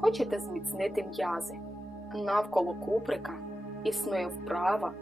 Хочете зміцнити м'язи? Навколо куприка існує вправа,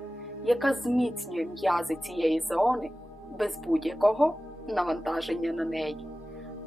яка зміцнює м'язи цієї зони без будь-якого навантаження на неї.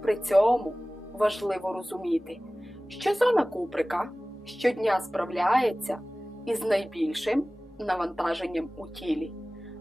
При цьому важливо розуміти, що зона куприка щодня справляється із найбільшим навантаженням у тілі,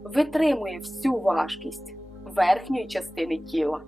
витримує всю важкість верхньої частини тіла.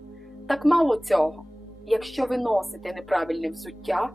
Так мало цього, якщо ви носите неправильне взуття,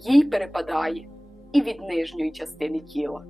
їй перепадає і від нижньої частини тіла.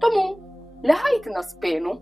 Тому лягайте на спину,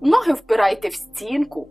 ноги впирайте в стінку,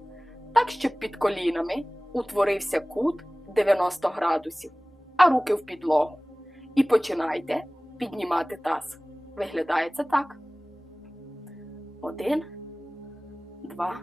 так, щоб під колінами утворився кут 90 градусів, а руки в підлогу. І починайте піднімати таз. Виглядає це так. Один, два,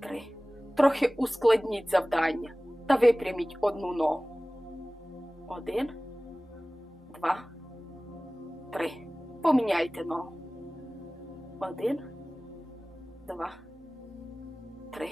три. Трохи ускладніть завдання та випряміть одну ногу. Один, два, три. Поміняйте ногу. Один, два, три.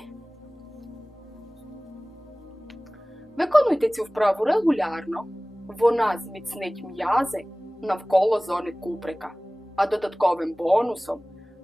Виконуйте цю вправу регулярно. Вона зміцнить м'язи навколо зони куприка, а додатковим бонусом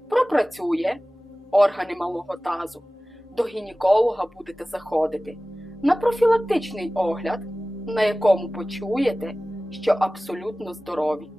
пропрацює органи малого тазу. До гінеколога будете заходити на профілактичний огляд, на якому почуєте, що абсолютно здорові.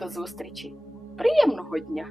До зустрічі! Приємного дня!